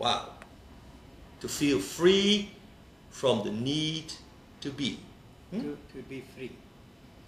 Wow. To feel free from the need to be. to, to be free.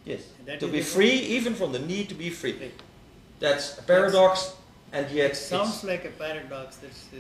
Yes. That to be the free even from the need to be free. Right. That's a paradox, and yet It sounds it's like a paradox. That's, uh,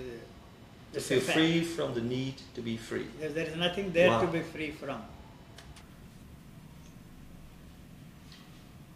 to feel free from the need to be free. Because there is nothing there to be free from.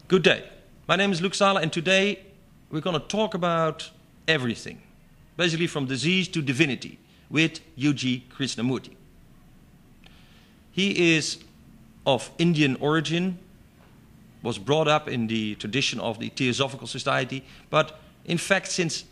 Good day. My name is Luc Sala, and today we're going to talk about everything, basically from disease to divinity, with U.G. Krishnamurti. He is of Indian origin, was brought up in the tradition of the Theosophical Society, but in fact, since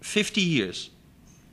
50 years,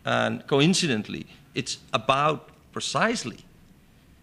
and coincidentally, it's about precisely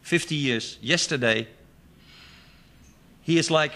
50 years yesterday, he is like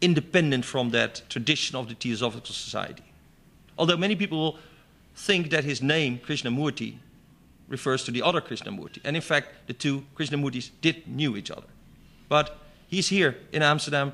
independent from that tradition of the Theosophical Society. Although many people think that his name, Krishnamurti, refers to the other Krishnamurti. And in fact, the two Krishnamurtis did knew each other. But he's here in Amsterdam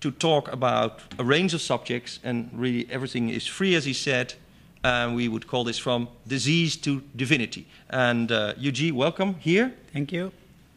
to talk about a range of subjects, and really everything is free, as he said. And we would call this from disease to divinity. And uh, welcome here. Thank you.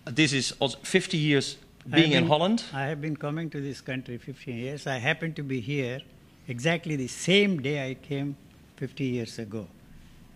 This is also 50 years being have in Holland. I have been coming to this country 15 years. I happen to be here exactly the same day I came 50 years ago.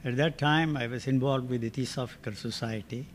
At that time, I was involved with the Theosophical Society,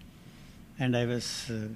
and I was uh,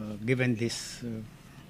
uh, given this, uh,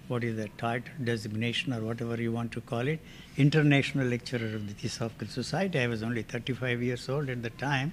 what is the title, designation, or whatever you want to call it, International Lecturer of the Theosophical Society. I was only 35 years old at the time,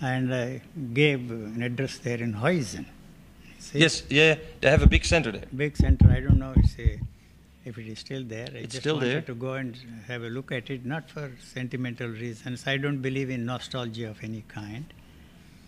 and I gave an address there in Huizen. See? Yes, yeah, they have a big center there. big center. I don't know it's a, if it is still there. I It's just still wanted there. to go and have a look at it, not for sentimental reasons. I don't believe in nostalgia of any kind.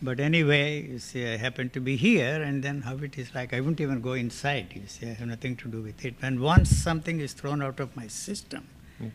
But anyway, you see, I happen to be here, and then how it is like, I won't even go inside. You see, I have nothing to do with it. And once something is thrown out of my system, Yeah.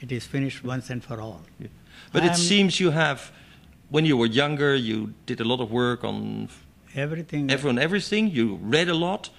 it is finished once and for all. But it I'm- seems you have, when you were younger, you did a lot of work on Everything. everyone, everything. You read a lot,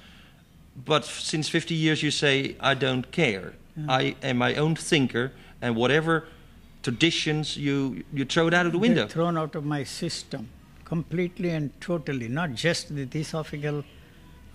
but since 50 years, you say, "I don't care. Yeah. I am my own thinker, and whatever traditions you you throw it out of the window." They're thrown out of my system completely and totally, not just the theosophical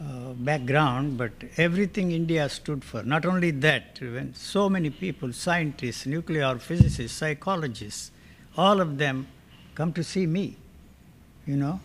uh, background, but everything India stood for. Not only that, when so many people, scientists, nuclear physicists, psychologists, all of them come to see me, you know,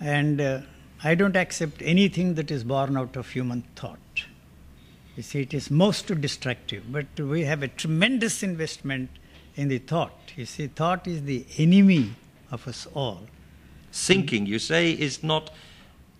and uh, I don't accept anything that is born out of human thought. You see, it is most destructive, but we have a tremendous investment in the thought. You see, thought is the enemy of us all. Thinking, you say, is not.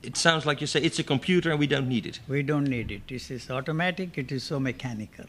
It sounds like you say it's a computer and we don't need it. We don't need it. This is automatic, it is so mechanical.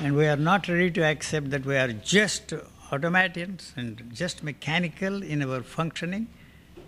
And we are not ready to accept that we are just automatons and just mechanical in our functioning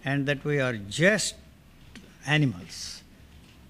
and that we are just animals.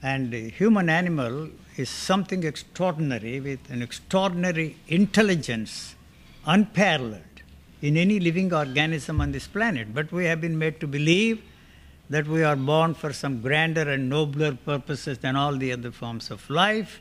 And human animal is something extraordinary with an extraordinary intelligence, unparalleled in any living organism on this planet. But we have been made to believe that we are born for some grander and nobler purposes than all the other forms of life,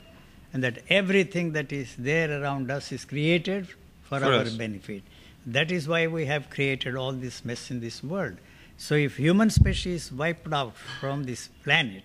and that everything that is there around us is created for, For our us. benefit. That is why we have created all this mess in this world. So if human species wiped out from this planet,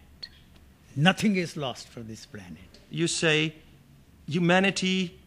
nothing is lost for this planet. You say humanity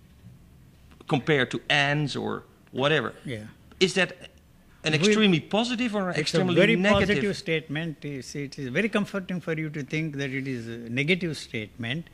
compared to ants or whatever. Yeah. Is that an We- extremely positive or It's a extremely very negative? positive statement. You see, it is very comforting for you to think that it is a negative statement,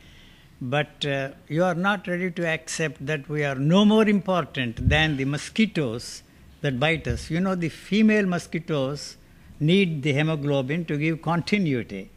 but uh, you are not ready to accept that we are no more important than the mosquitoes that bite us. You know, the female mosquitoes need the hemoglobin to give continuity.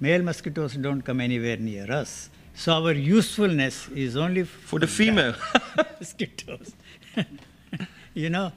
Male mosquitoes don't come anywhere near us. So our usefulness is only For the female. mosquitoes. you know,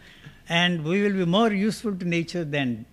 and we will be more useful to nature than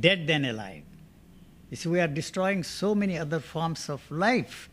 dead than alive. You see, we are destroying so many other forms of life.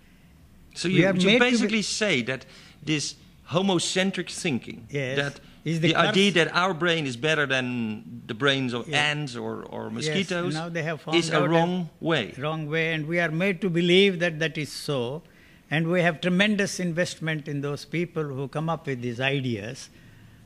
So you, you basically say that this homocentric thinking, Yes, that is the, the idea that our brain is better than the brains of Yeah. ants or, or Yes, mosquitoes now they have found is a wrong way. Wrong way, and we are made to believe that that is so. And we have tremendous investment in those people who come up with these ideas.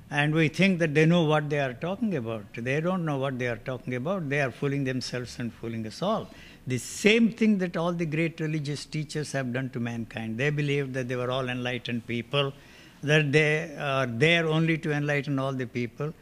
And we think that they know what they are talking about. They don't know what they are talking about. They are fooling themselves and fooling us all. The same thing that all the great religious teachers have done to mankind. They believed that they were all enlightened people, that they are there only to enlighten all the people.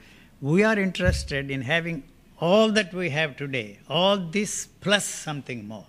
We are interested in having all that we have today, all this plus something more.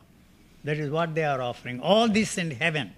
That is what they are offering. All this in heaven.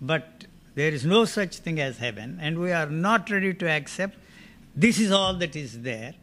But there is no such thing as heaven, and we are not ready to accept this is all that is there.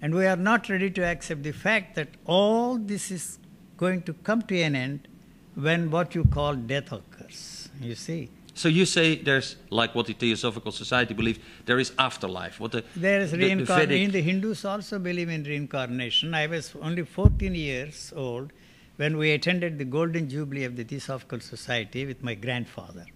And we are not ready to accept the fact that all this is going to come to an end when what you call death occurs. You see? So you say there's, like what the Theosophical Society believes, there is afterlife. What the, there is the- the reincarnation. Vedic- The Hindus also believe in reincarnation. I was only 14 years old when we attended the Golden Jubilee of the Theosophical Society with my grandfather.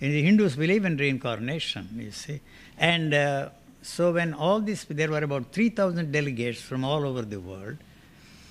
And the Hindus believe in reincarnation, you see. And uh, so when all this, there were about 3,000 delegates from all over the world.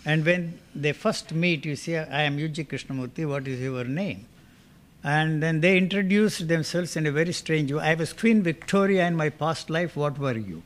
And when they first meet, you see, I am U.G. Krishnamurti, what is your name? And then they introduced themselves in a very strange way. I was Queen Victoria in my past life, what were you?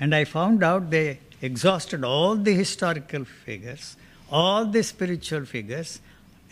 And I found out they exhausted all the historical figures, all the spiritual figures,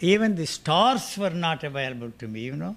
even the stars were not available to me, you know.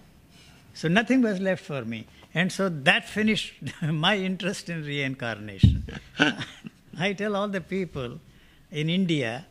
So nothing was left for me. And so that finished my interest in reincarnation. I tell all the people in India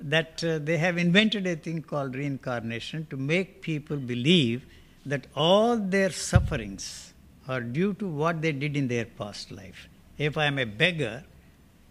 that uh, they have invented a thing called reincarnation to make people believe that all their sufferings are due to what they did in their past life. If I am a beggar,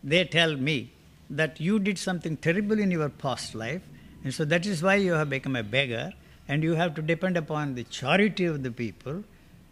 they tell me that you did something terrible in your past life, and so that is why you have become a beggar, and you have to depend upon the charity of the people.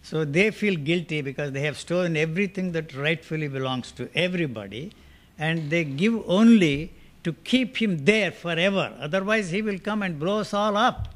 So they feel guilty because they have stolen everything that rightfully belongs to everybody, and they give only to keep him there forever. Otherwise, he will come and blow us all up.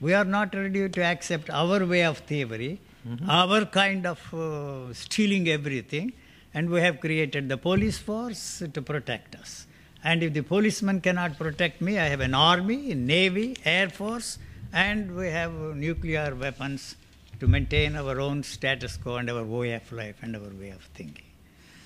We are not ready to accept our way of theory, our kind of uh, stealing everything, and we have created the police force to protect us. And if the policeman cannot protect me, I have an army, navy, air force, and we have nuclear weapons to maintain our own status quo and our way of life and our way of thinking.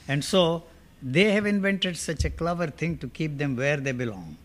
And so they have invented such a clever thing to keep them where they belong.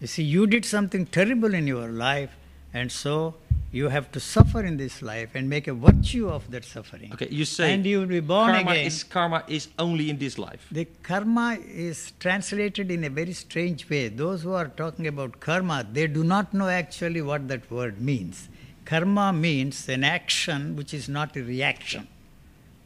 You see, you did something terrible in your life, and so you have to suffer in this life and make a virtue of that suffering. Okay, you say and you will be born karma again. is karma is only in this life. The karma is translated in a very strange way. Those who are talking about karma, they do not know actually what that word means. Karma means an action which is not a reaction.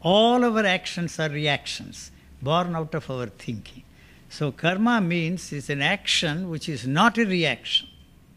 All our actions are reactions born out of our thinking. So karma means is an action which is not a reaction.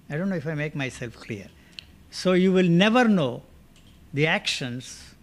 I don't know if I make myself clear. So you will never know the actions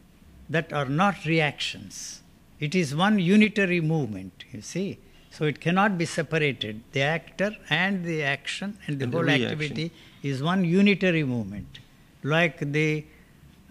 that are not reactions. It is one unitary movement, you see. So it cannot be separated. The actor and the action and the And whole reaction. activity is one unitary movement. Like the,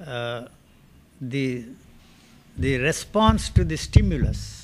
uh, the, the response to the stimulus,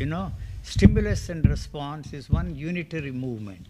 you know, stimulus and response is one unitary movement.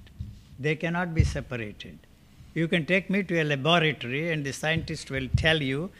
They cannot be separated. You can take me to a laboratory and the scientist will tell you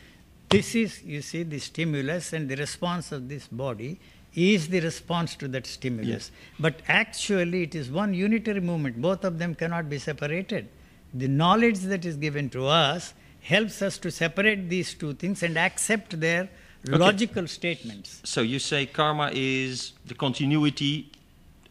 this is, you see, the stimulus and the response of this body is the response to that stimulus. Yes. But actually, it is one unitary movement. Both of them cannot be separated. The knowledge that is given to us helps us to separate these two things and accept their. Logical statements. So you say karma is the continuity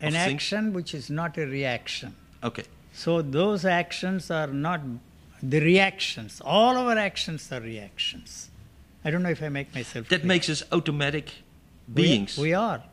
An things. action which is not a reaction. Okay. So those actions are not the reactions. All our actions are reactions. I don't know if I make myself That clear. makes us automatic We- beings. We, are.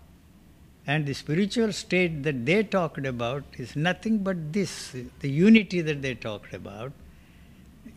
And the spiritual state that they talked about is nothing but this. The unity that they talked about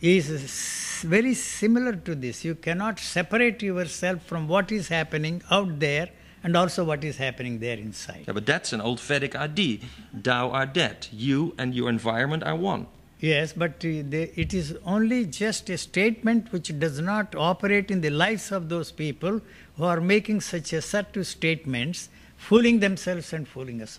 is very similar to this. You cannot separate yourself from what is happening out there and also what is happening there inside. yeah, but that's an old Vedic idea. Thou art dead. You and your environment are one. Yes, but uh, it is only just a statement which does not operate in the lives of those people who are making such assertive statements, fooling themselves and fooling us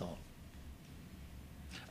all.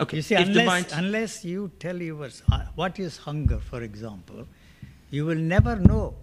Okay. You see, if unless, unless you tell yours uh, what is hunger, for example, you will never know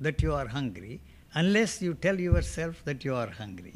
that you are hungry unless you tell yourself that you are hungry.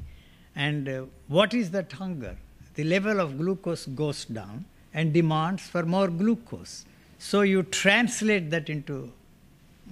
And uh, what is that hunger? The level of glucose goes down and demands for more glucose. So you translate that into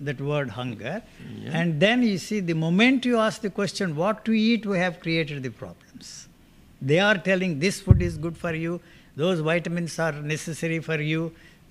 that word hunger, Yeah. and then you see the moment you ask the question, what to eat, we have created the problems. They are telling this food is good for you, those vitamins are necessary for you,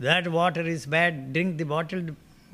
that water is bad, drink the bottled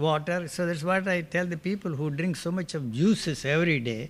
water. So that's what I tell the people who drink so much of juices every day,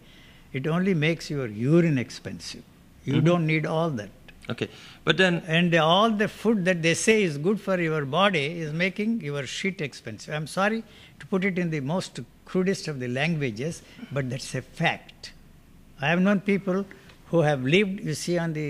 it only makes your urine expensive. You Mhm. don't need all that. Okay, but then And all the food that they say is good for your body is making your shit expensive. I'm sorry to put it in the most crudest of the languages, but that's a fact. I have known people who have lived, you see, on the,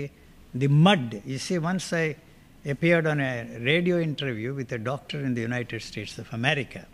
the mud. You see, once I appeared on a radio interview with a doctor in the United States of America.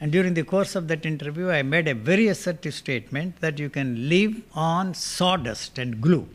And during the course of that interview, I made a very assertive statement that you can live on sawdust and glue.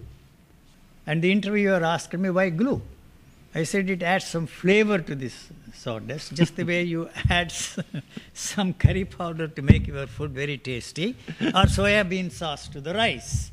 And the interviewer asked me, why glue? I said, it adds some flavor to this sawdust, just the way you add some curry powder to make your food very tasty, or soya bean sauce to the rice.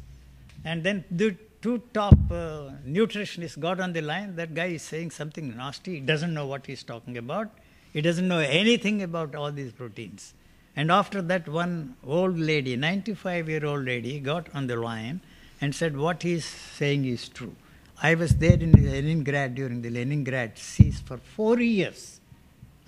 And then the two top uh, nutritionists got on the line. That guy is saying something nasty. He doesn't know what he's talking about. He doesn't know anything about all these proteins. And after that, one old lady, 95 year old lady, got on the line and said, What he's saying is true. I was there in Leningrad during the Leningrad siege for four years.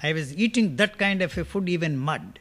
I was eating that kind of a food, even mud.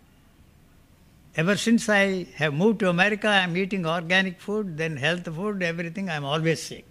Ever since I have moved to America, I'm eating organic food, then health food, everything, I'm always sick.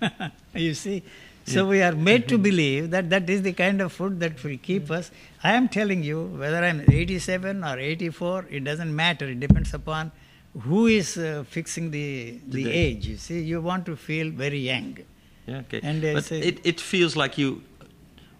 you see? So we are made to believe that that is the kind of food that will keep us. I am telling you, whether I'm 87 or 84, it doesn't matter. It depends upon who is uh, fixing the, the age. You see, you want to feel very young. yeah, okay. And they but say- it, it feels like you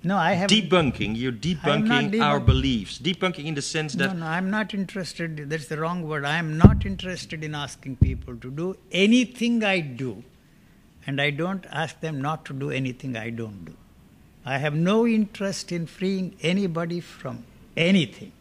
No, I have debunking. You're debunking our beliefs. Debunking in the sense that No, no, I'm not interested. That's the wrong word. I'm not interested in asking people to do anything I do, and I don't ask them not to do anything I don't do. I have no interest in freeing anybody from anything.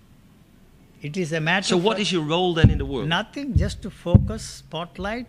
It is a matter So, what is your role then in the world? nothing, just to focus, spotlight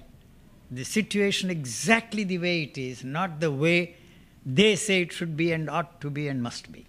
the situation exactly the way it is, not the way they say it should be and ought to be and must be.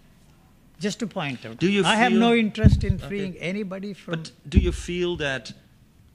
Just to point out. Do you I have no interest in Okay. freeing anybody from. But do you feel that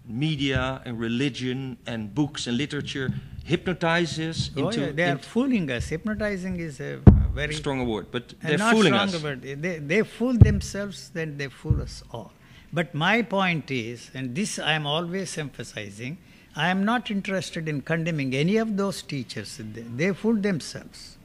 media and religion and books and literature hypnotizes Oh, into yeah, they are fooling us. Hypnotizing is a very strong word, but they're not fooling strong us. word. They, they fool themselves, then they fool us all. But my point is, and this I am always emphasizing, I am not interested in condemning any of those teachers. They, they fool themselves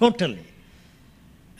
totally,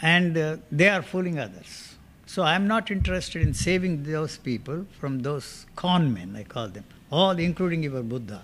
and uh, they are fooling others. So I am not interested in saving those people from those con men, I call them, all including your Buddha.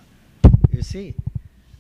You see,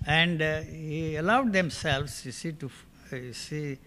and uh, he allowed themselves, you see, to uh, you see,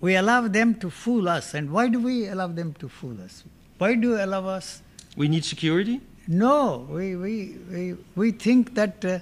we allow them to fool us. And why do we allow them to fool us? Why do you allow us? We need security. No, we, we, we, we think that uh,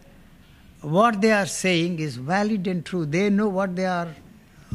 what they are saying is valid and true. They know what they are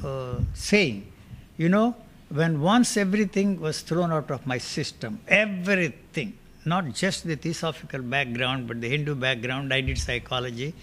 uh, saying. You know, when once everything was thrown out of my system, everything, not just the theosophical background, but the Hindu background, I did psychology.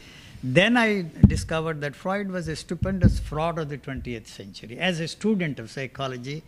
Then I discovered that Freud was a stupendous fraud of the 20th century. As a student of psychology,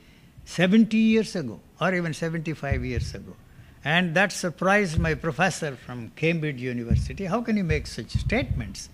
70 years ago, or even 75 years ago. And that surprised my professor from Cambridge University. How can you make such statements?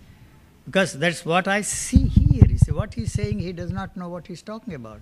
Because that's what I see here. You see, what he's saying, he does not know what he's talking about.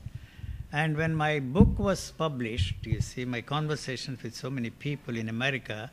And when my book was published, you see, my conversations with so many people in America,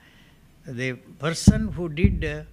the person who did uh,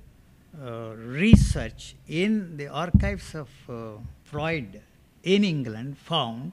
uh, research in the archives of uh, Freud in England found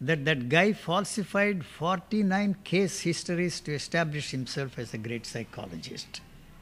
that that guy falsified 49 case histories to establish himself as a great psychologist.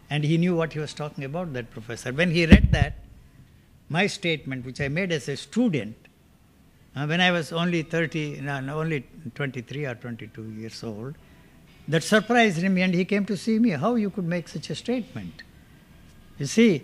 And he knew what he was talking about, that professor. When he read that, my statement, which I made as a student, uh, when I was only 30, no, no, only 23 or 22 years old, that surprised him and he came to see me. How you could make such a statement? You see,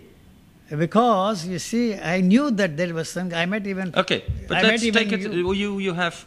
because you see, I knew that there was some. I might even. Okay, but I let's take it. you- You you have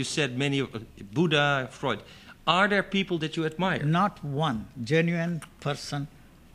you said many of Buddha, Freud. Are there people that you admire? Not one genuine person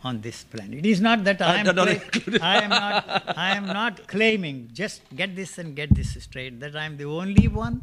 on this planet. It is not that I am, Uh, not cla- I am not I am not claiming, just get this and get this straight, that I am the only one,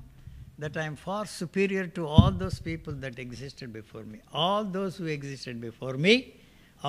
that I am far superior to all those people that existed before me. All those who existed before me,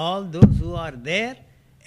all those who are there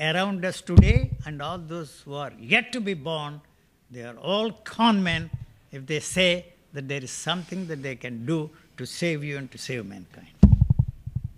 around us today, and all those who are yet to be born, they are all con men if they say that there is something that they can do to save you and to save mankind.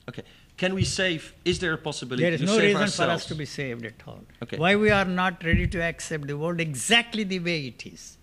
Okay. Can we save? Is there a possibility There is no reason ourselves? for us to be saved at all. Okay. Why we are not ready to accept the world exactly the way it is?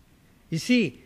You see,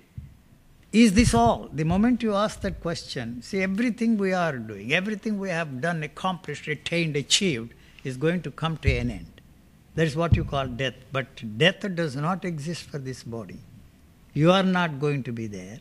is this all? The moment you ask that question, see, everything we are doing, everything we have done, accomplished, attained, achieved, is going to come to an end. That is what you call death. But death does not exist for this body. You are not going to be there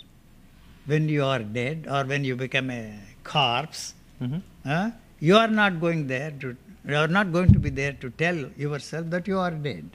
when you are dead or when you become a corpse. Mhm. Huh? You are not going there to you are not going to be there to tell yourself that you are dead.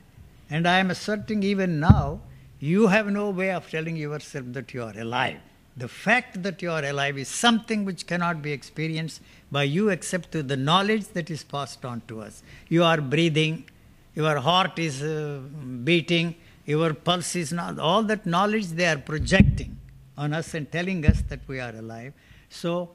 And I am asserting even now, you have no way of telling yourself that you are alive. The fact that you are alive is something which cannot be experienced by you except through the knowledge that is passed on to us. You are breathing, your heart is uh, beating, your pulse is not, all that knowledge they are projecting on us and telling us that we are alive. So,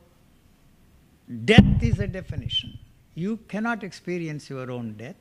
death is a definition. You cannot experience your own death,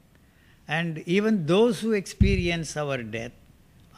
and even those who experience our death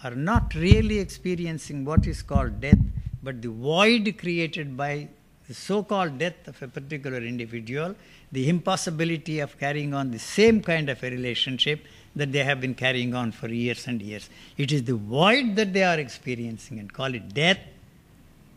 are not really experiencing what is called death, but the void created by the so called death of a particular individual, the impossibility of carrying on the same kind of a relationship that they have been carrying on for years and years. It is the void that they are experiencing and call it death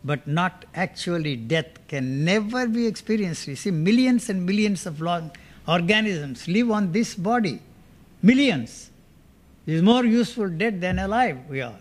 but not actually death can never be experienced. You see, millions and millions of long organisms live on this body. Millions. It is more useful dead than alive we are.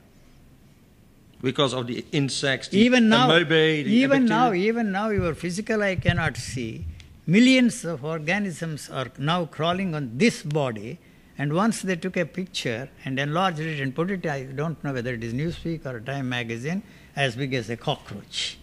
Because of the insects, the Even now, amoeba, even now, even now, your physical eye cannot see. Millions of organisms are now crawling on this body, and once they took a picture and enlarged it and put it, I don't know whether it is Newsweek or Time magazine, as big as a cockroach.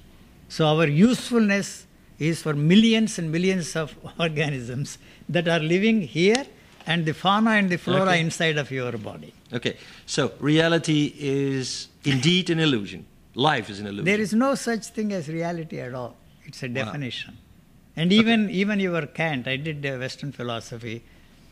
So our usefulness is for millions and millions of organisms that are living here and the fauna and the flora Okay. inside of your body. Okay, so reality is indeed an illusion. Life is an illusion. There is no such thing as reality at all. It's a Wow. definition. And even even your Kant, I did uh, Western philosophy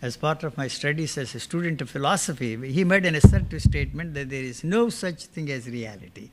as part of my studies as a student of philosophy. He made an assertive statement that there is no such thing as reality.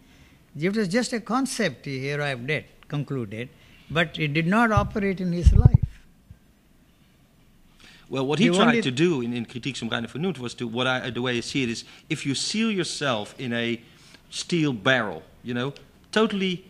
It was just a concept he arrived at, concluded, but it did not operate in his life. Well, what he The tried to do in, in Kritiek zum Reine Vernunft was to, what I, the way I see it is, if you seal yourself in a steel barrel, you know, totally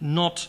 not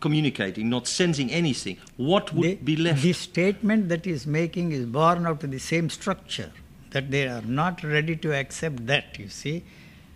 communicating, not sensing anything, what would the, be left? The statement that he is making is born out of the same structure, that they are not ready to accept that, you see.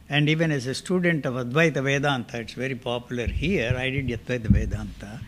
And even as a student of Advaita Vedanta, it's very popular here, I did Advaita Vedanta.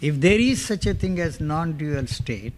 If there is such a thing as non dual state,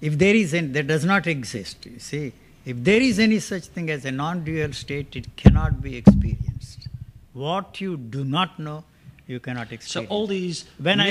if there is any, that does not exist, you see, if there is any such thing as a non dual state, it cannot be experienced. What you do not know, you cannot experience. so all these When I-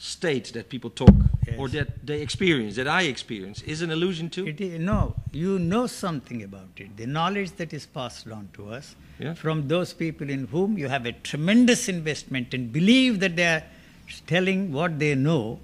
states that people talk or that they experience, that I experience, is an illusion too? It is, no, you know something about it. The knowledge that is passed on to us Yeah. from those people in whom you have a tremendous investment and believe that they are telling what they know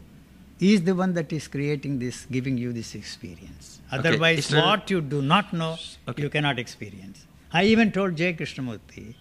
is the one that is creating this, giving you this experience. Otherwise, is there- what you do not know, Okay. you cannot experience. I even told J. Krishnamurti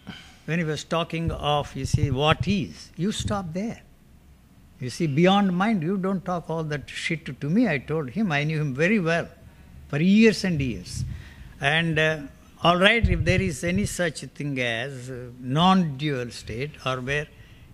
when he was talking of, you see, what is, you stop there. You see, beyond mind, you don't talk all that shit to, me. I told him, I knew him very well for years and years. And uh, all right, if there is any such thing as uh, non dual state or where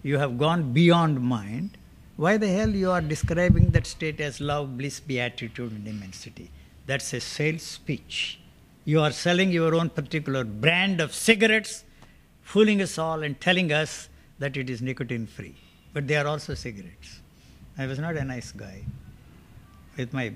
you have gone beyond mind, why the hell you are describing that state as love, bliss, beatitude, and immensity? That's a sales speech. You are selling your own particular brand of cigarettes, fooling us all and telling us that it is nicotine free. But they are also cigarettes. I was not a nice guy with my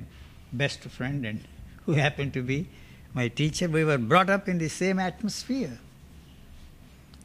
best friend and who happened to be my teacher. We were brought up in the same atmosphere.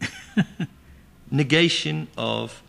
Negation of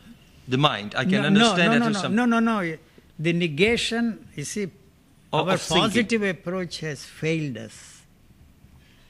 the mind. I can no, understand no, no, that no, no, some. no, no, no. The negation, you see, Of- our of positive approach has failed us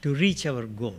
to reach our goal.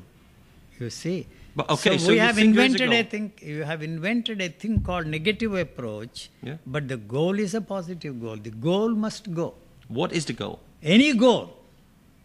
You see. But, okay, so, so we you have think there is a invented a thing. You have invented a thing called negative approach. Yeah. But the goal is a positive goal. The goal must go. What is the goal? Any goal,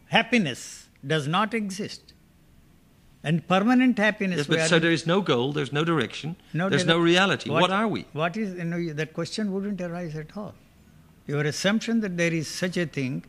happiness does not exist. And permanent happiness. Yes, but so there is no goal, there's no direction, No, there's there- no reality. What, are we? What is, you know, that question wouldn't arise at all. Your assumption that there is such a thing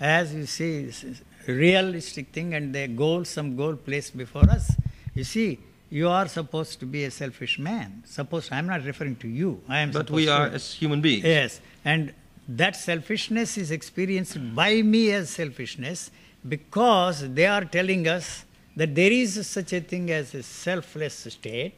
as you say, is is a realistic thing and the goal, some goal placed before us. You see, you are supposed to be a selfish man. Suppose, I'm not referring to you. I am But supposed we to- are as human beings. Yes, and that selfishness is experienced by me as selfishness because they are telling us that there is such a thing as a selfless state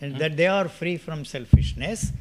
and that they are free from selfishness.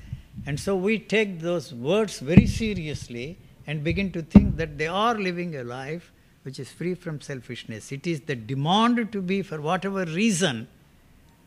And so we take those words very seriously and begin to think that they are living a life which is free from selfishness. It is the demand to be, for whatever reason,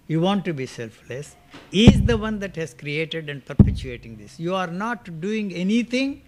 you want to be selfless, is the one that has created and perpetuating this. You are not doing anything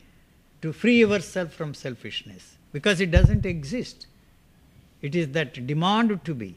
to free yourself from selfishness because it doesn't exist. It is that demand to be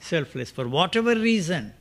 selfless for whatever reason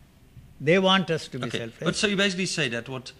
they want us to be Okay, selfless. but so you basically say that what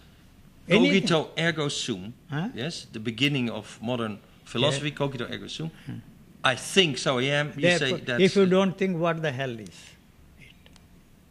Anything. cogito ergo sum, Huh? yes, the beginning of modern philosophy, cogito ergo sum. Hmm. I think so. I am. You say that's if you don't think, what the hell is it?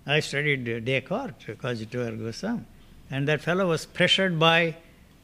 I studied uh, Descartes, cogito ergo sum, and that fellow was pressured by,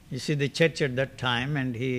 you see, the church at that time, and he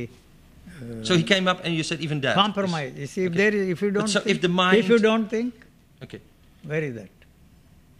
So he came up and you said even that compromise. You see, if okay. there is, if you don't, so if think, the mind- if you don't think, Okay. where is that?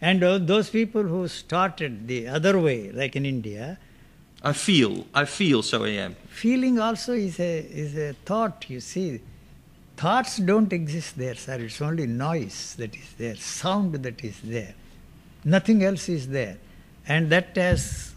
And uh, those people who started the other way, like in India, I feel. I feel. So I am. feeling also is a is a thought. You see, thoughts don't exist there, sir. It's only noise that is there, sound that is there. Nothing else is there, and that has.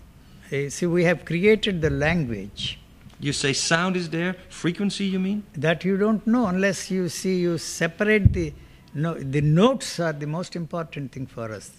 eh, see, we have created the language You say sound is there. Frequency. You mean? that you don't know unless you see you separate the no, the notes are the most important thing for us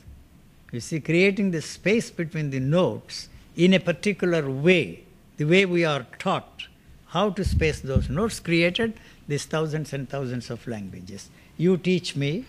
you see creating the space between the notes in a particular way the way we are taught how to space those notes created these thousands and thousands of languages. You teach me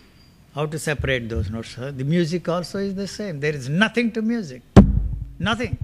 how to separate those notes the music also is the same. There is nothing to music. Nothing.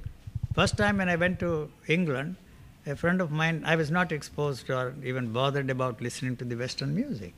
First time when i went to england a friend of mine, I was not exposed or even bothered about listening to the Western music.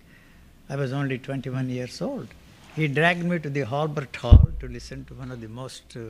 I was only 21 years old. He dragged me to the Albert Hall to listen to one of the most uh,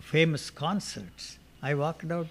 famous concerts. I walked out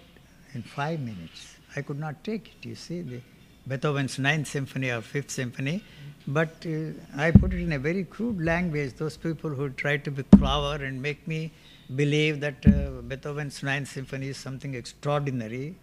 in five minutes. I could not take it, you see, the Beethoven's Ninth Symphony or Fifth Symphony. But uh, I put it in a very crude language. Those people who try to be clever and make me believe that uh, Beethoven's Ninth Symphony is something extraordinary.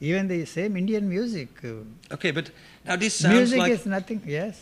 Even the same Indian music. Uh, Okay, but now this sounds music like is nothing, yes.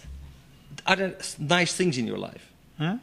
are there nice things in your life? Huh?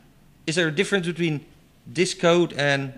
Is there a difference between this coat and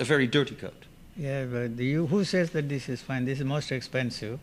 a very dirty coat? Yeah, but you, who says that this is fine? This is most expensive.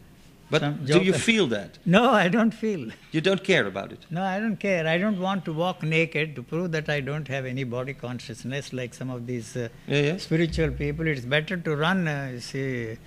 But Some do you feel that? No, I don't feel. You don't care about it. No, I don't care. I don't want to walk naked to prove that I don't have any body consciousness like some of these uh, Yeah, yeah. spiritual people. It's better to run, uh, you see,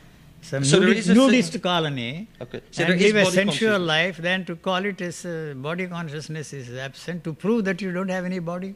some So there nudi- is a thing- nudist colony Okay. So and live a sensual life than to call it as uh, body consciousness is absent to prove that you don't have any body.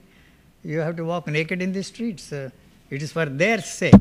You have to walk naked in the streets. Uh, it is for their sake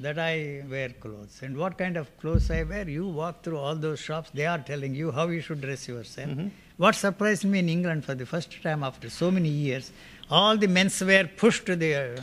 that I wear clothes. And what kind of clothes I wear? You walk through all those shops, they are telling you how you should dress yourself. Mm-hmm. What surprised me in England for the first time after so many years, all the men's menswear pushed to the uh,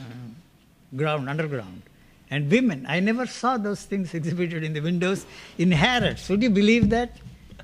ground, underground. And women, I never saw those things exhibited in the windows in Harrods. Would you believe that?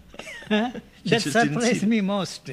that just didn't see surprised me most.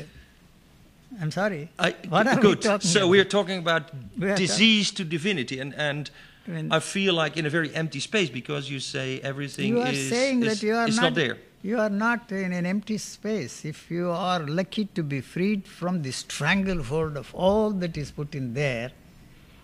I'm sorry. I, what are good. we talking so about? we're talking about are disease to divinity, and and When- I feel like in a very empty space because you say everything you are is, saying is, that you are is not, there. You are not in an empty space. If you are lucky to be freed from the stranglehold of all that is put in there,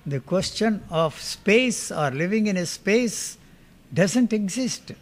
the question of space or living in a space doesn't exist.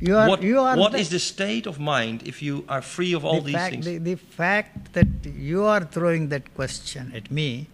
You are, what you are what the- is the state of mind if you are free of all the these fact, things? The, the fact that you are throwing that question at me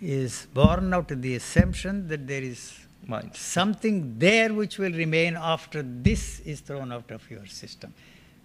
is born out of the assumption that there is Mind. something there which will remain after this is thrown out of your system.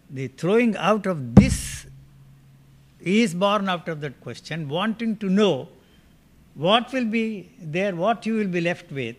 The throwing out of this is born out of that question, wanting to know what will be there, what you will be left with,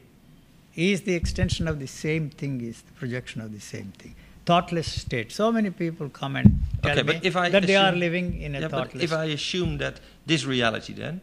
is the extension of the same thing, is the projection of the same thing. Thoughtless state. So many people come and tell Okay, me but if I that they are living in a Yeah, but thoughtless if I assume that this reality then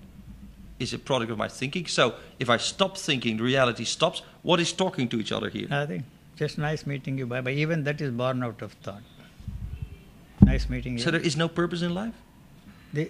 is a product of my thinking, so if I stop thinking, the reality stops. What is talking to each other here? Nothing. Just nice meeting you. Bye bye. Even that is born out of thought. Nice meeting you. So there is no purpose in life. The-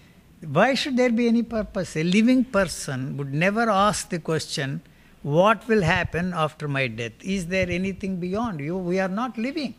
why should there be any purpose? A living person would never ask the question, What will happen after my death? Is there anything beyond you? We are not living.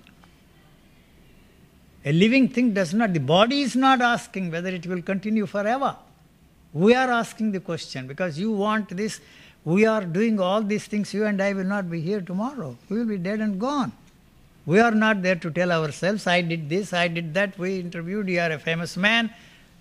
A living thing does not, the body is not asking whether it will continue forever. We are asking the question because you want this. We are doing all these things. You and I will not be here tomorrow. We will be dead and gone. We are not there to tell ourselves, I did this, I did that. We interviewed, you are a famous man,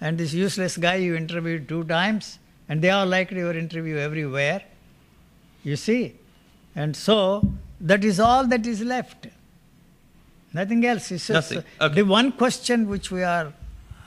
and this useless guy you interviewed two times, and they are likely your interview everywhere. You see? And so, that is all that is left. Nothing else. It's just Nothing. Okay. the one question which we are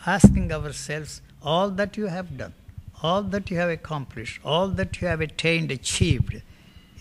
asking ourselves all that you have done, all that you have accomplished, all that you have attained, achieved,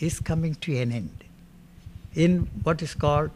is coming to an end in what is called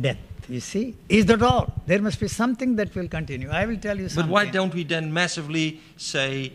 death. You see? Is that all? There must be something that will continue. I will tell you something. But why don't we then massively say,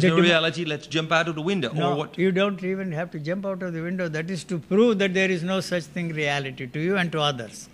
there's The no reality, let's jump out of the window? No, or what? you don't even have to jump out of the window. That is to prove that there is no such thing reality to you and to others.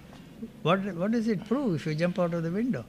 What, what does it prove if you jump out of the window?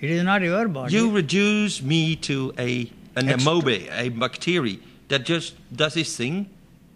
It is not your body. You reduce me to a an amoeba, a bacteria that just does his thing,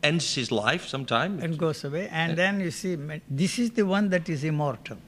ends his life sometime. and goes away. And Yeah. then you see, this is the one that is immortal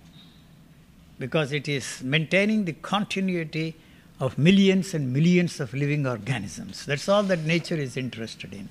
because it is maintaining the continuity of millions and millions of living organisms. That's all that nature is interested in.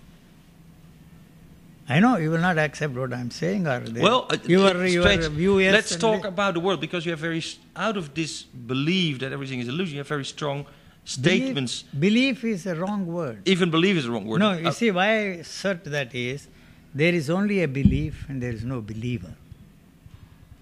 I know you will not accept what I'm saying, or the- Well, uh, your, it's your strange. view is. Let's talk the- about the world because you have very out of this belief that everything is illusion. You have very strong belief- statements. Belief is a wrong word. Even believe is a wrong word. No, you Uh, see, why I assert that is there is only a belief and there is no believer.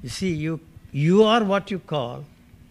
You see, you, you are what you call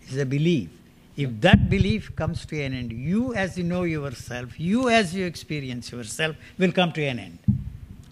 is a belief. If that belief comes to an end, you as you know yourself, you as you experience yourself, will come to an end.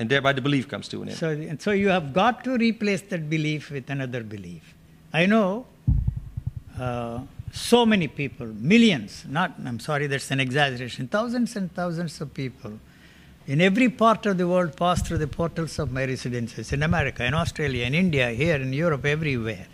and thereby the belief comes to an end. So, and so you have got to replace that belief with another belief. I know uh, so many people, millions, not, I'm sorry, that's an exaggeration, thousands and thousands of people in every part of the world pass through the portals of my residences in America, in Australia, in India, here, in Europe, everywhere.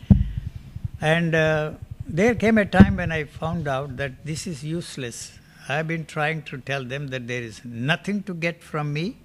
And uh, there came a time when I found out that this is useless. I've been trying to tell them that there is nothing to get from me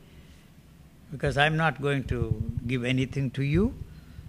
because I'm not going to give anything to you.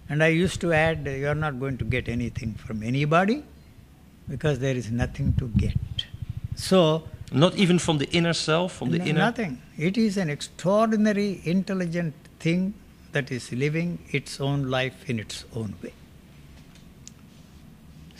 And I used to add, you're not going to get anything from anybody because there is nothing to get. So, Not even from the inner self, from the no- inner. nothing. It is an extraordinary, intelligent thing that is living its own life in its own way.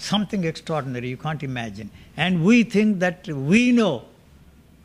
Something extraordinary you can't imagine. And we think that we know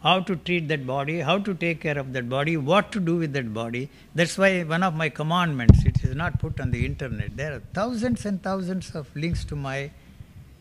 how to treat that body, how to take care of that body, what to do with that body. That's why one of my commandments, it is not put on the internet. There are thousands and thousands of links to my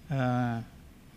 uh,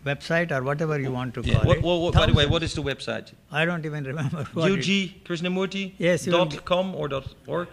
website or whatever you want to call. What, it. what, what, by the way, what is the website? I don't even remember what UG Krishnamurti? Yes, dot com or dot org?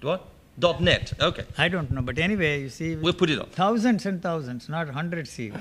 What? Dot net. Okay. I don't know, but anyway, you see, We'll put it up. thousands and thousands, not hundreds even.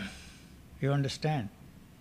You understand?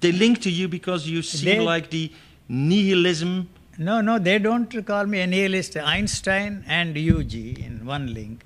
They link to you because you seem They- like the nihilism. No, no, they don't call me a nihilist. Einstein and UG in one link.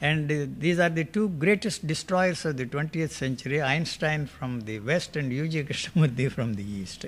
And uh, these are the two greatest destroyers of the 20th century Einstein from the west and UG Krishnamurti from the east.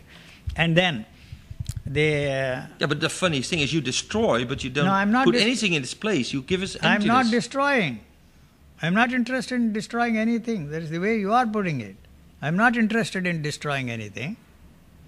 And then they. Uh, Yeah, but the funny thing is you destroy, but you don't No, I'm not put anything in its place. You give us I'm not destroying. I'm not interested in destroying anything. That is the way you are putting it. I'm not interested in destroying anything.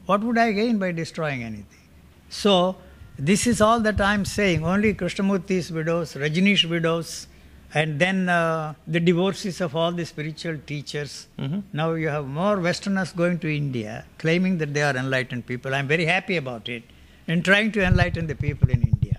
What would I gain by destroying anything? So, this is all that I'm saying. Only Krishnamurti's widows, Rajneesh widows, and then uh, the divorces of all the spiritual teachers. Mhm. Now you have more Westerners going to India claiming that they are enlightened people. I'm very happy about it and trying to enlighten the people in India.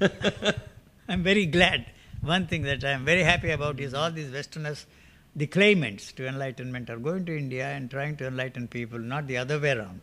I'm very glad. One thing that I'm very happy about is all these Westerners, the claimants to enlightenment, are going to India and trying to enlighten people, not the other way around.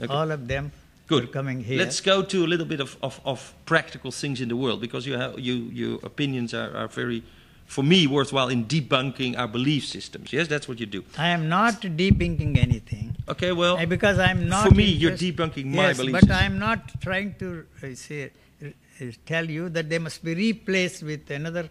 Okay. All of them Good. coming here. Let's go to a little bit of, of, of practical things in the world because you have, you, your opinions are, are very, for me, worthwhile in debunking our belief systems. Yes, that's what you do. I am not debunking anything. Okay, well, Uh, because I'm not. for me, you're debunking my yes, belief but system. I'm not trying to uh, say, uh, uh, tell you that they must be replaced with another.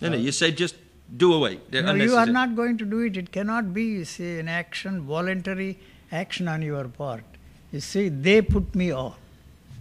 no, no, you say just do away. They're No, you are not going to do it. It cannot be, you see, an action, voluntary action on your part. You see, they put me off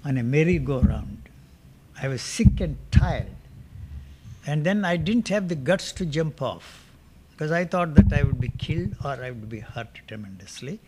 on a merry-go-round. I was sick and tired. And then I didn't have the guts to jump off because I thought that I would be killed or I would be hurt tremendously.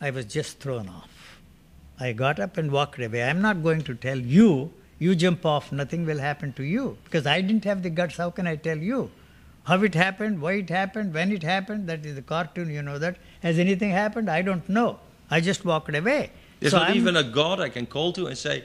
I was just thrown off. I got up and walked away. I'm not going to tell you, you jump off, nothing will happen to you because I didn't have the guts. How can I tell you? How it happened, why it happened, when it happened, that is the cartoon, you know that. Has anything happened? I don't know. I just walked away. There's So not I'm- even a God I can call to and say,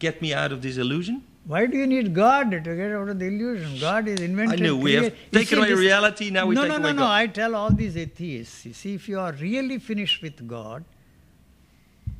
get me out of this illusion. Why do you need God to get out of the illusion? God is invented. I know, we have You taken see, away this- reality, now we no, take no, away no, no. God. I tell all these atheists, you see, if you are really finished with God,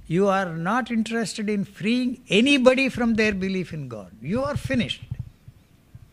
you are not interested in freeing anybody from their belief in God. You are finished.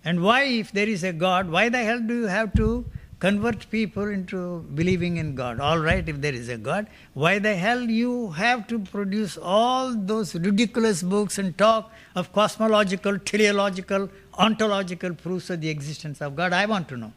And why, if there is a God, why the hell do you have to convert people into believing in God? All right, if there is a God, why the hell you have to produce all those ridiculous books and talk of cosmological, teleological, ontological proofs of the existence of God? I want to know.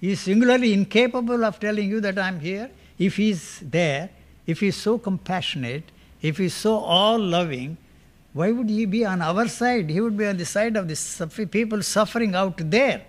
He is singularly incapable of telling you that I'm here. If he's there, if he's so compassionate, if he's so all loving, why would he be on our side? He would be on the side of the people suffering out there.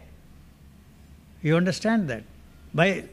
You understand that? By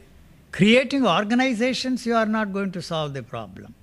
creating organizations, you are not going to solve the problem.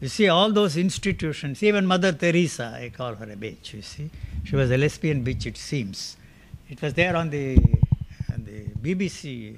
You see, all those institutions, even Mother Teresa, I call her a bitch, you see. She was a lesbian bitch, it seems. It was there on the, on the BBC,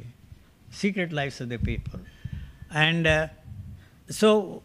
Secret Lives of the People. And uh, so,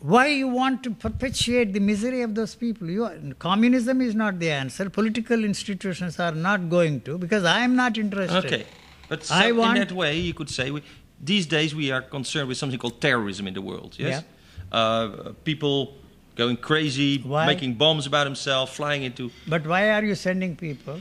why you want to perpetuate the misery of those people? You are, communism is not the answer. Political institutions are not going to, because I am not interested. Okay. But so in that way, you could say, we, these days we are concerned with something called terrorism in the world. Yes? Uh, people going crazy, Why? making bombs about themselves, flying into. But why are you sending people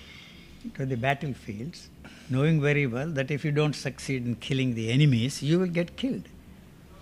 to the battlefields, knowing very well that if you don't succeed in killing the enemies, you will get killed?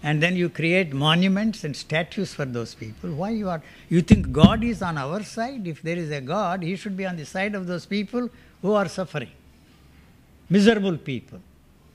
And then you create monuments and statues for those people. Why you are? You think God is on our side? If there is a God, He should be on the side of those people who are suffering, miserable people.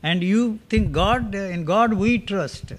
And you think God, in God we trust.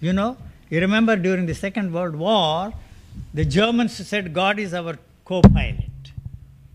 You know, you remember during the Second World War, the Germans said God is our co pilot.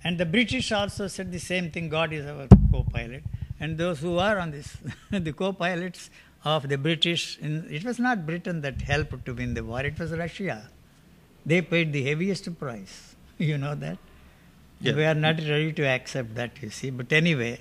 And the British also said the same thing God is our co pilot. And those who are on this, the co pilots of the British, in, it was not Britain that helped to win the war, it was Russia. They paid the heaviest price. You know that? We are not ready to accept that, you see. But anyway,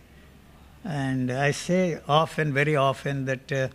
and I say often, very often, that uh,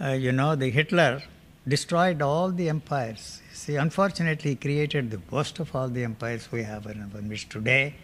uh, you know the Hitler destroyed all the empires. See, unfortunately, he created the worst of all the empires we have in in which today,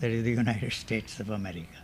that is the United States of America.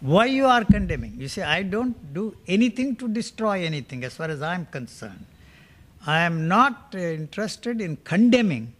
Why you are condemning? You see, I don't do anything to destroy anything, as far as I am concerned. I am not uh, interested in condemning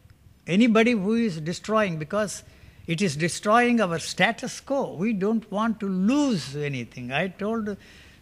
anybody who is destroying because it is destroying our status quo. We don't want to lose anything. I told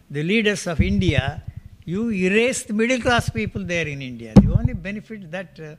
the leaders of India, you erase the middle class people there in India. The only benefit that uh,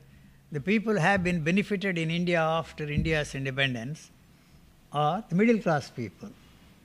the people have been benefited in India after India's independence are the middle class people.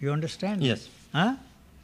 You understand? Yes. Huh?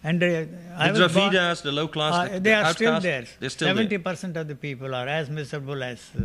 And uh, I The Dravidas, the low class, uh, the, they the are still there. They're still Seventy there. percent of the people are as miserable as uh,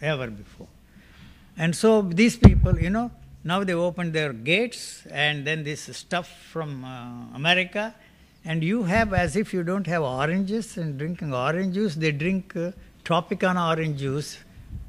ever before, and so these people, you know, now they opened their gates, and then this stuff from uh, America, and you have as if you don't have oranges and drinking orange juice. They drink uh, Tropicana orange juice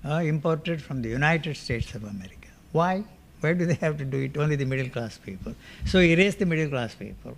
uh, imported from the United States of America. Why? Why do they have to do it? Only the middle class people. So erase the middle class people.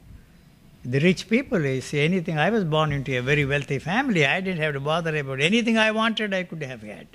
The rich people, you see, anything. I was born into a very wealthy family. I didn't have to bother about anything I wanted, I could have had.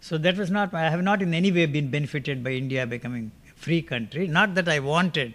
So that was not, I have not in any way been benefited by India becoming a free country. Not that I wanted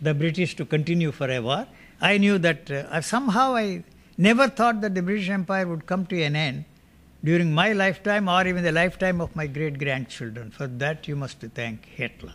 the British to continue forever. I knew that uh, somehow I never thought that the British Empire would come to an end during my lifetime or even the lifetime of my great grandchildren. For that, you must thank Hitler.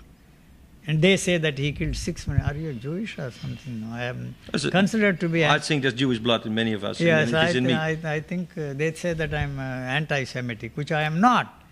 And they say that he killed six men. Are you Jewish or something? No, I am considered to be. I think there's Jewish blood in many of us. Yes, I, th- I, I, think uh, they say that I'm uh, anti Semitic, which I am not.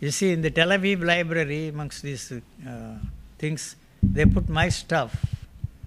You see, in the Tel Aviv library, amongst these uh, things, they put my stuff,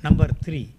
number three.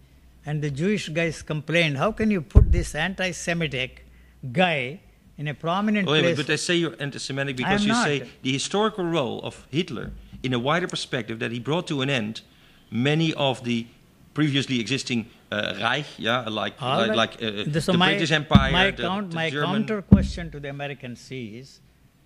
And the Jewish guys complained, how can you put this anti Semitic guy in a prominent Wait, place? but they say you're anti Semitic because you not. say the historical role of Hitler in a wider perspective that he brought to an end many of the previously existing uh, Reich, yeah, like All like, right. like uh, The- so the my, British Empire, My, the, count, the my German. counter question to the Americans is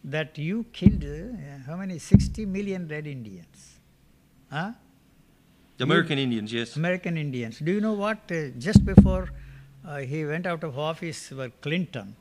that you killed uh, how many? 60 million red Indians. Huh? the American Indians, yes. American Indians. Do you know what? Uh, just before uh, he went out of office, where Clinton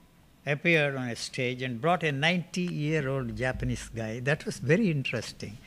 appeared on a stage and brought a 90 year old Japanese guy. That was very interesting.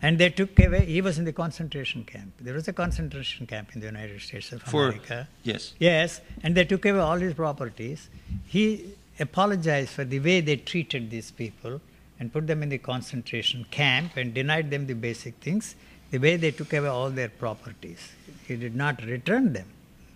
And they took away, he was in the concentration camp. There was a concentration camp in the United States of For America. yes, Yes, and they took away all his properties. He apologized for the way they treated these people and put them in the concentration camp and denied them the basic things, the way they took away all their properties. He did not return them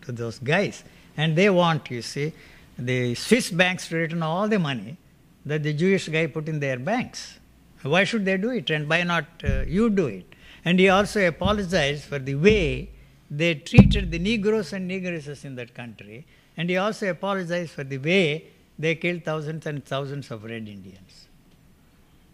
to those guys. And they want, you see, the Swiss banks to return all the money that the Jewish guy put in their banks. Why should they do it? And why not uh, you do it? And he also apologized for the way they treated the Negroes and Negresses in that country. And he also apologized for the way they killed thousands and thousands of red Indians.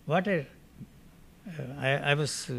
What a. Uh, I, I was uh,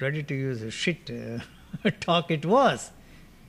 ready to use a shit uh, talk it was.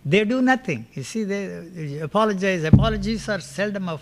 They do nothing. You see, they, they apologize. Apologies are seldom of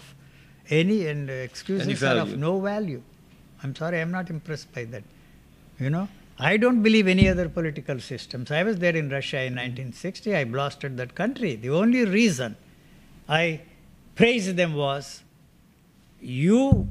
any, and excuses Any are of no value. I'm sorry, I'm not impressed by that. You know, I don't believe any other political systems. I was there in Russia in 1960. I blasted that country. The only reason I praised them was you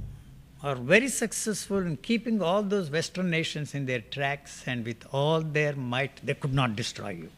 are very successful in keeping all those Western nations in their tracks, and with all their might, they could not destroy you.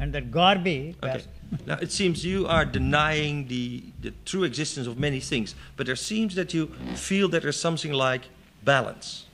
And that Gorby, Okay. Now it seems you are denying the, the true existence of many things, but there seems that you feel that there's something like balance.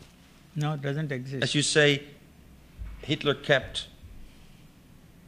no, it doesn't exist. As you say, Hitler kept.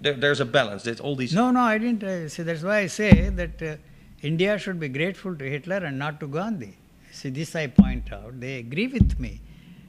There, there's a balance. There's all these. No, no, I didn't. Uh, see, that's why I say that uh, India should be grateful to Hitler and not to Gandhi. See, this I point out. They agree with me.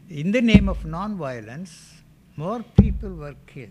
In the name of non-violence, more people were killed.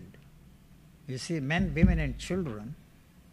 You see, men, women, and children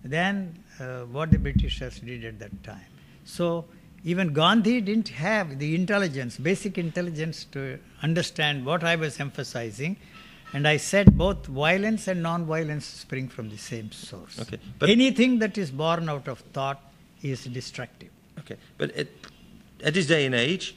than uh, what the Britishers did at that time. So even Gandhi didn't have the intelligence, basic intelligence to understand what I was emphasizing. And I said both violence and non-violence spring from the same source. Okay, but- Anything that is born out of thought is destructive. Okay, but at, at this day and age,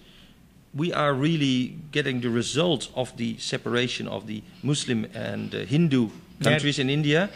we are really getting the results of the separation of the Muslim and uh, Hindu countries in India.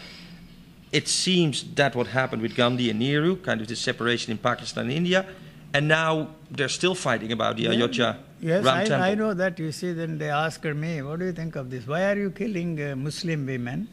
It seems that what happened with Gandhi and Nehru, kind of the separation in Pakistan and India, and now they're still fighting about the. Ayodhya Yes, Ram I, temple. I know that. You see, then they asked me, what do you think of this? Why are you killing uh, Muslim women?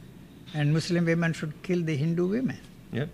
And Muslim women should kill the Hindu women. Yeah.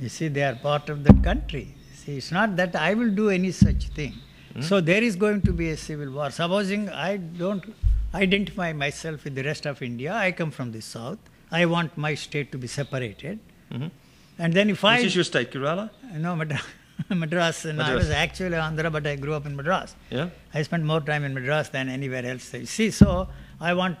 You see, they are part of the country. See, it's not that I will do any such thing. So there is going to be a civil war. Supposing I don't identify myself with the rest of India, I come from the south. I want my state to be separated. Mhm. And then if I Which is your state, Kerala? no Madras, Madras and I was actually Andhra, but I grew up in Madras. Yeah. I spent more time in Madras than anywhere else. You see, so I want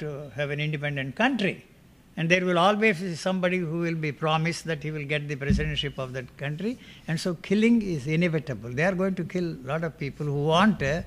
to have an independent country. And there will always be somebody who will be promised that he will get the presidency of that country. And so killing is inevitable. They are going to kill a lot of people who want uh,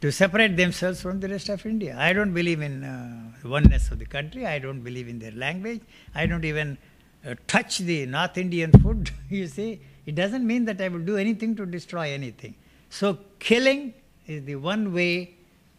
to separate themselves from the rest of India. I don't believe in uh, oneness of the country. I don't believe in their language. I don't even uh, touch the North Indian food. you see, it doesn't mean that I will do anything to destroy anything. So killing is the one way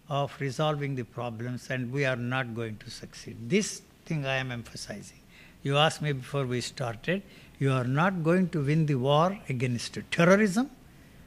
of resolving the problems, and we are not going to succeed. This thing I am emphasizing. You asked me before we started, you are not going to win the war against terrorism,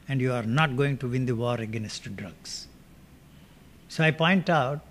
and you are not going to win the war against drugs. So I point out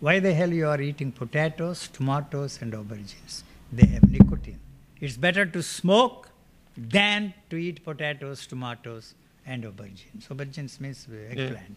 why the hell you are eating potatoes, tomatoes, and aubergines. They have nicotine. It's better to smoke than to eat potatoes, tomatoes, and aubergines. Aubergines means eggplant.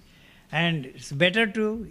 And it's better to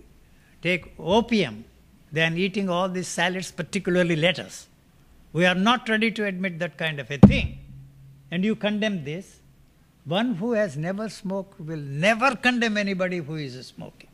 take opium than eating all these salads, particularly lettuce. We are not ready to admit that kind of a thing. And you condemn this. One who has never smoked will never condemn anybody who is smoking.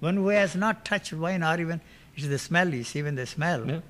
One who has not touched wine or even, it's the smell, you see, even the smell. Yeah.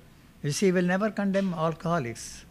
You see, will never condemn alcoholics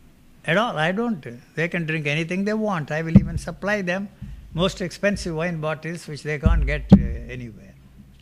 at all. I don't. They can drink anything they want. I will even supply them most expensive wine bottles which they can't get uh, anywhere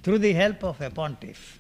through the help of a pontiff.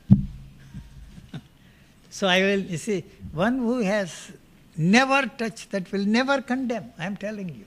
So I will, you see, one who has never touched that will never condemn. I am telling you.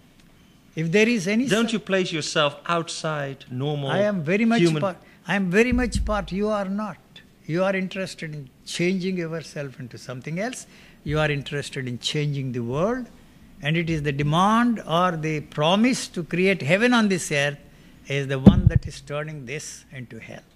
If there is any. Don't you place yourself outside normal I am very much human part. I am very much part. You are not. You are interested in changing yourself into something else. You are interested in changing the world, and it is the demand or the promise to create heaven on this earth is the one that is turning this into hell.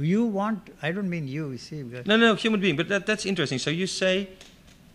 You want. I don't mean you. you see. No, no, human being. But that, that's interesting. So you say,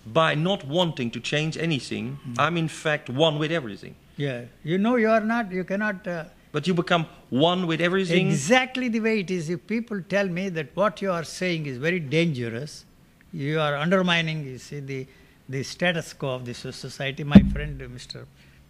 by not wanting to change anything, Hmm. I'm in fact one with everything. Yeah. You know you are not. You cannot. Uh, But you become one with everything. Exactly the way it is. If people tell me that what you are saying is very dangerous, you are undermining, you see, the, the status quo of this society. My friend, Mr.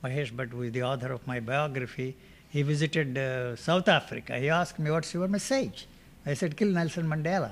Mahesh Bhatt, who is the author of my biography, he visited uh, South Africa. He asked me, What's your message? I said, Kill Nelson Mandela.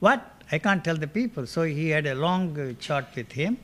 What? I can't tell the people. So he had a long chat with him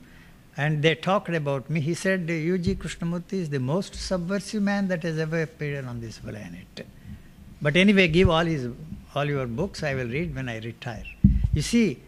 and they talked about me. He said, U.G. Krishnamurti is the most subversive man that has ever appeared on this planet. But anyway, give all his all your books, I will read when I retire. You see,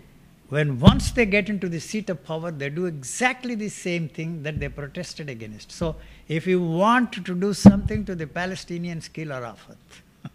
when once they get into the seat of power, they do exactly the same thing that they protested against. So if you want to do something to the Palestinians, kill Arafat.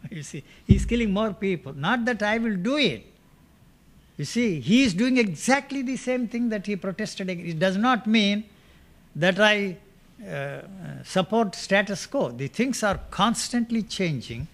you see, he's killing more people. Not that I will do it. You see, he is doing exactly the same thing that he protested against. It does not mean that I uh, support status quo. The things are constantly changing,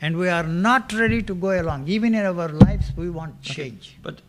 and we are not ready to go along. Even in our lives, we want change. But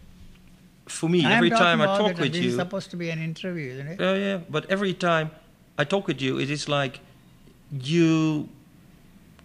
for me, I every time I talk with this is supposed to be an interview, isn't it? Yeah, yeah. But every time I talk with you, it is like you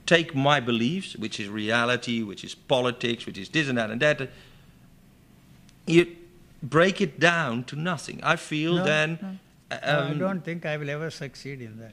take my beliefs, which is reality, which is politics, which is this and that and that. You break it down to nothing. I feel No, then. no. um, I don't think I will ever succeed in that.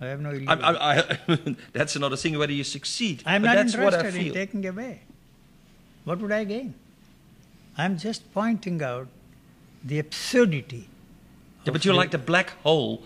I have no illusion. I, I, I, that's another thing whether you succeed. I'm not that's what I interested in taking away. What would I gain? I'm just pointing out the absurdity. Yeah, but you're the- like the black hole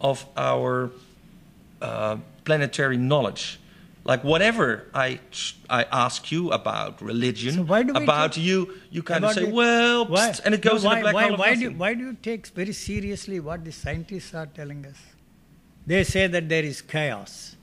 of our uh, planetary knowledge. Like whatever I I ask you about religion, So why do about take- you, you kind of say, well, Why? psst, and it No, goes why, in the black why, hole why do, why do you take very seriously what the scientists are telling us? They say that there is chaos.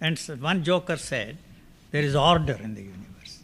And so one joker said, there is order in the universe.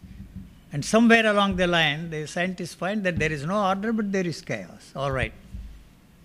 And somewhere along the line, the scientists find that there is no order, but there is chaos. All right.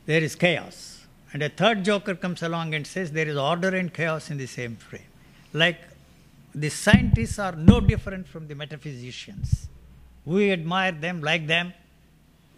There is chaos. And a third joker comes along and says there is order and chaos in the same frame. Like the scientists are no different from the metaphysicians. We admire them, like them,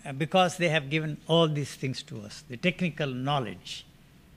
uh, because they have given all these things to us the technical knowledge,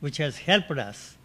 which has helped us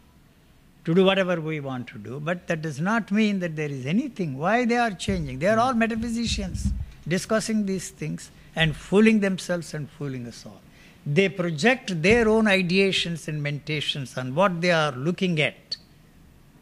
to do whatever we want to do. But that does not mean that there is anything. Why they are changing? They are all metaphysicians discussing these things and fooling themselves and fooling us all. They project their own ideations and meditations on what they are looking at.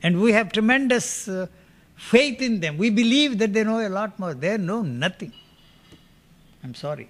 And we have tremendous uh, faith in them. We believe that they know a lot more. They know nothing. I'm sorry.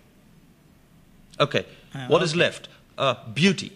Okay, Uh, what is okay. left? Uh, beauty.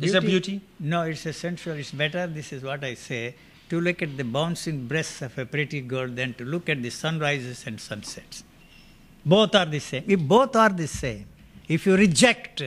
Is there beauty? No, it's essential. It's better, this is what I say, to look at the bouncing breasts of a pretty girl than to look at the sunrises and sunsets. Both are the same. If both are the same, if you reject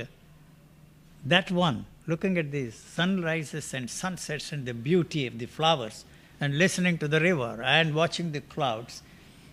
that one, looking at the sunrises and sunsets and the beauty of the flowers, and listening to the river and watching the clouds,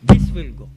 this will go.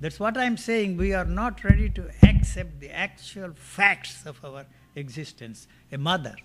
That's what I'm saying. We are not ready to accept the actual facts of our existence. A mother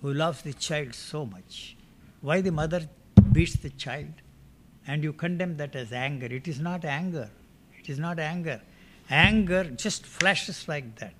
who loves the child so much, why the mother beats the child? And you condemn that as anger. It is not anger. It is not anger. Anger just flashes like that.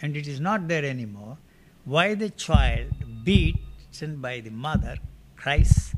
And it is not there anymore. Why the child beaten by the mother cries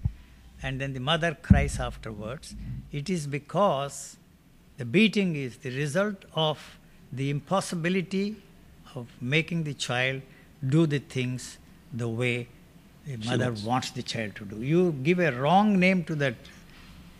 and then the mother cries afterwards? It is because the beating is the result of the impossibility of making the child do the things the way the mother wants. wants the child to do. You give a wrong name to that.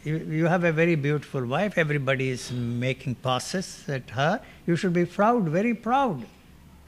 You, you have a very beautiful wife, everybody is making passes at her. You should be proud, very proud,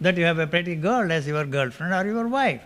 that you have a pretty girl as your girlfriend or your wife.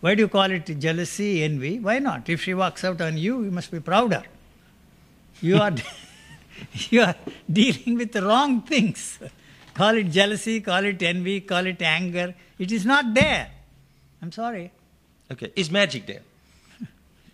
Why do you call it jealousy, envy? Why not? If she walks out on you, you must be prouder. You are, you are dealing with the wrong things. Call it jealousy, call it envy, call it anger. It is not there. I'm sorry. Okay, is magic there?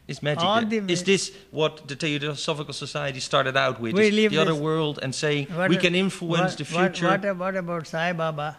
Is magic? Is this what the Theosophical Society started out with? We the other world and saying What we can influence what- the what- future? What, what about Sai Baba?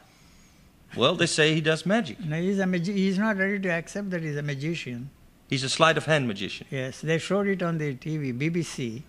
Well, they say he does magic. No, he's, a magi- he's not ready to accept that he's a magician. He's a sleight of hand magician. Yes, they showed it on the TV, BBC,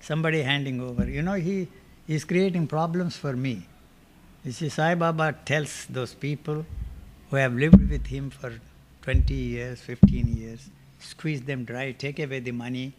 somebody handing over. You know, he is creating problems for me. You see, Sai Baba tells those people who have lived with him for 20 years, 15 years, squeeze them dry, take away the money,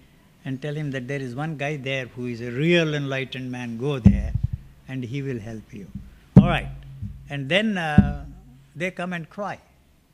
and tell him that there is one guy there who is a real enlightened man. Go there, and he will help you. All right. And then uh, they come and cry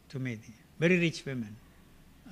to me, very rich women.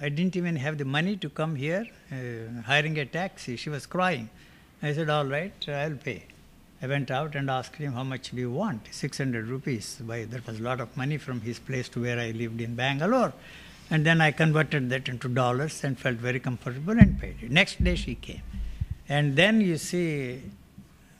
I didn't even have the money to come here, uh, hiring a taxi. She was crying. I said, All right, I'll pay. I went out and asked him, How much do you want? 600 rupees. Why, that was a lot of money from his place to where I lived in Bangalore. And then I converted that into dollars and felt very comfortable and paid it. Next day she came. And then you see,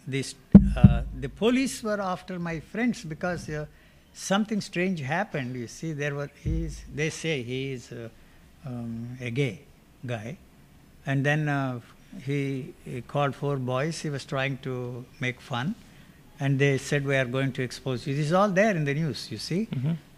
this, uh, the police were after my friends because uh, something strange happened. You see, there were, he is, they say he is. Uh, um, a gay guy, and then uh, he, he called four boys. He was trying to make fun, and they said, "We are going to expose you." This is all there in the news, you see.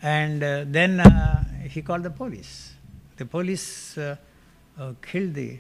And uh, then uh, he called the police. The police uh, uh, killed the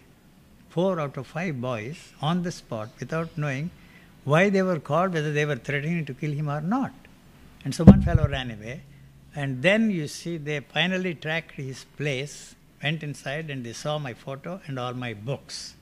four out of five boys on the spot without knowing why they were called, whether they were threatening to kill him or not. And so one fellow ran away. And then you see, they finally tracked his place, went inside, and they saw my photo and all my books.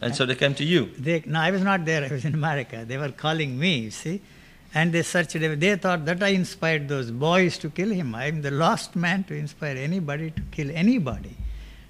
And so they came to you. They, no, I was not there, I was in America. They were calling me, you see. And they searched, they thought that I inspired those boys to kill him. I'm the last man to inspire anybody to kill anybody.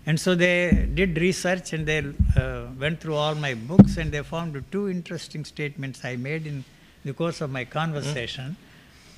And so they did research and they uh, went through all my books and they found two interesting statements I made in the course of my conversation.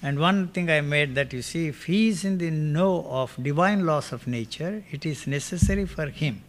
And one thing I made that you see, if he is in the know of divine laws of nature, it is necessary for him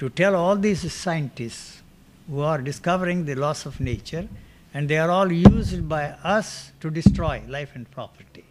to tell all these scientists who are discovering the laws of nature, and they are all used by us to destroy life and property.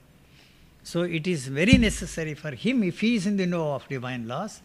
So it is very necessary for him, if he is in the know of divine laws,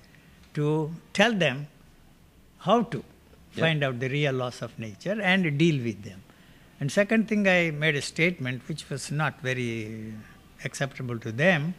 to tell them how to Yeah. find out the real laws of nature and deal with them. And second thing, I made a statement which was not very acceptable to them.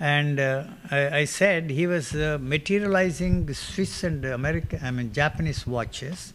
And uh, I, I said he was uh, materializing Swiss and American, I mean Japanese watches.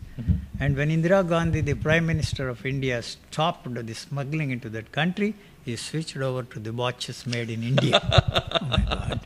And when Indira Gandhi, the Prime Minister of India, stopped the smuggling into that country, he switched over to the watches made in India. oh my God!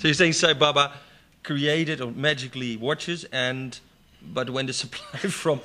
So you're saying Sai Baba created or magically watches, and but when the supply from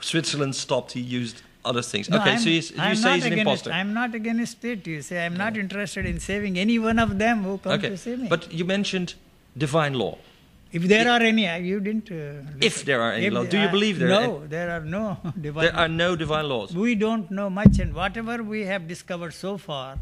Switzerland stopped, he used other things. No, okay, I'm, so you, you I'm say not he's an against, imposter. I'm not against it. You say I'm not interested in saving any one of them who come okay, to see me. but you mentioned divine law. if there are any, you didn't. Uh, If there are any if law, do you are- believe there are No, there are no divine. There are no divine laws. We don't know much, and whatever we have discovered so far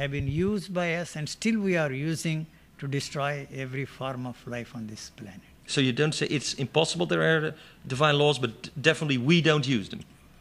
have been used by us, and still we are using to destroy every form of life on this planet. So you don't say it's impossible there are divine laws, but definitely we don't use them.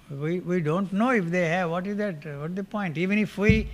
We, we don't know if they have. What is that? What the point? Even if we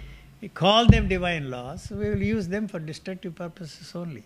call them divine laws, we will use them for destructive purposes only.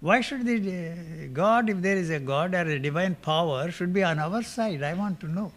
Why should the uh, God, if there is a God or a divine power, should be on our side? I want to know.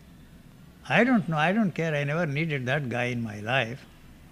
I don't know. I don't care. I never needed that guy in my life.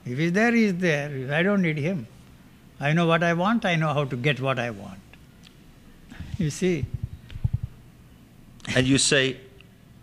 If he's there, he's there. I don't need him. I know what I want. I know how to get what I want. You see? And you say,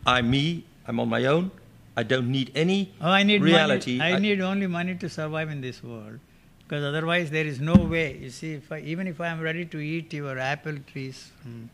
I'm me, I'm on my own, I don't need any Oh, I need reality. money. I, need only money to survive in this world. Because otherwise, there is no way. You see, if I, even if I am ready to eat your apple trees, mm,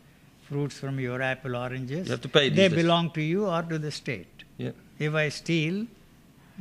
fruits from your apple oranges, You have to pay they days. belong to you or to the state. Yeah. If I steal,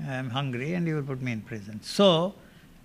I am hungry and you will put me in prison. So,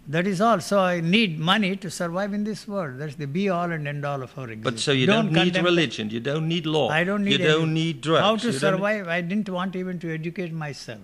that is all. So, I need money to survive in this world. That's the be all and end all of our existence. But so you don't, need religion, you don't need law, I don't need you don't need drugs. How to you survive? I didn't want even to educate myself.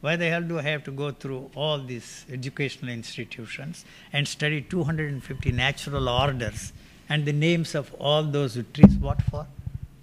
Why the hell do I have to go through all these educational institutions and study 250 natural orders and the names of all those who teach what for?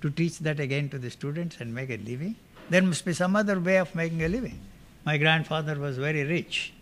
To teach that again to the students and make a living? There must be some other way of making a living. My grandfather was very rich.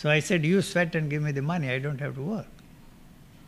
So I said, You sweat and give me the money, I don't have to work.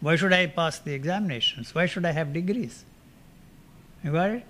Why should I pass the examinations? Why should I have degrees? You got it?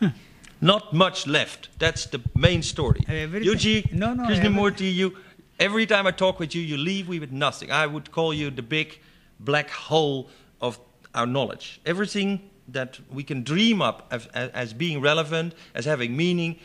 Not much left. That's the main story. Everything- U.G. No, no, Krishnamurti, you every time I talk with you, you leave me with nothing. I would call you the big black hole of our knowledge. Everything that we can dream up as, as, as being relevant, as having meaning,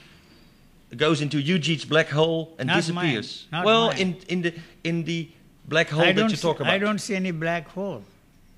goes into U.G.'s black hole and Not disappears. mine, well, mine. in in the in the black hole I that you talk see, about. I don't see any black hole.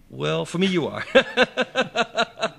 Well, for me, you are.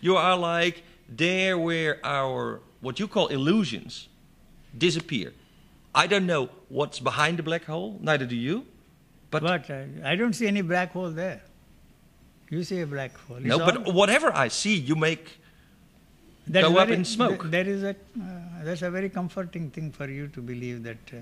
you are like there where our, what you call illusions, disappear. I don't know what's behind the black hole, neither do you. But, But uh, I don't see any black hole there. You see a black hole. It's no, but whatever I see, you make. That's go up very- in smoke. th- There is a, uh, that's a very comforting thing for you to believe that uh,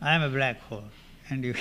I am a black hole. And you,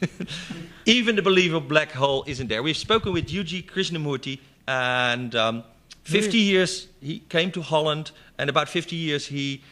Even the belief of black hole isn't there. We've spoken with U.G. Krishnamurti, and um, 50 Really? years he came to Holland, and about 50 years he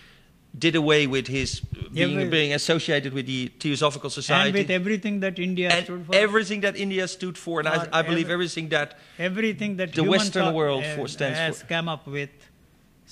did away with his being, but- being associated with the Theosophical Society. and with everything that India and stood for, everything that India stood for, and I, I believe every- everything that everything that the human Western thought, world uh, for- stands has for. come up with.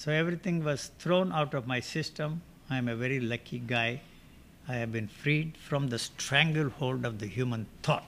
So everything was thrown out of my system. I am a very lucky guy. I have been freed from the stranglehold of the human thought.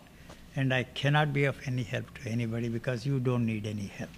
And I cannot be of any help to anybody because you don't need any help.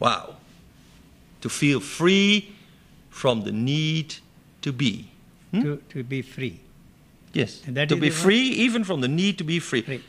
wow, to feel free from the need to be. Hmm? To, to be free. Yes, And that to be the one- free, even from the need to be free. Free.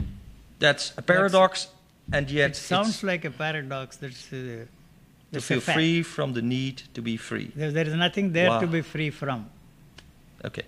That's a paradox, and yet It sounds like a paradox. That's, uh, that's feel a fact. free from the need to be free. There, there is nothing there to be free from. Okay,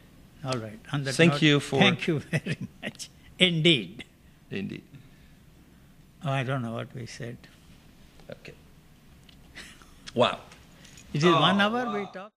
All right. Thank note, you for- Thank you very much. Indeed. indeed. Oh, I don't know what we said. Okay. Wow. It is Oh, one hour we talk.